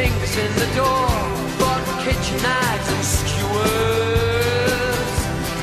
fingers in the door, bought kitchen knives and skewers.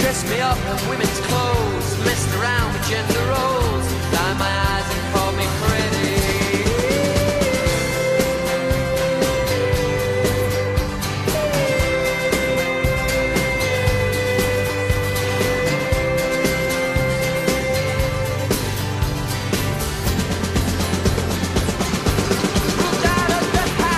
Dressed me up in women's clothes, messed around with gender roles, dyed my eyes and called me pretty.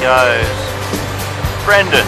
Goes. Brendan.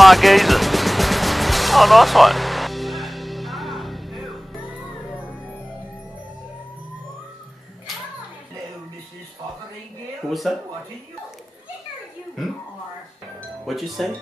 Margeeson. Oh, nice one. Who was that? Hmm? What'd you say?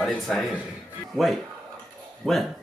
I didn't say anything. Wait. When?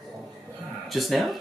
Just now?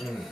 Mm.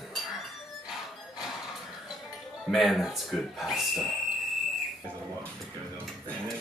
Man, that's good pasta.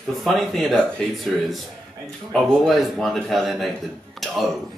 The funny thing about pizza is, I've always wondered how they make the dough.